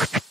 you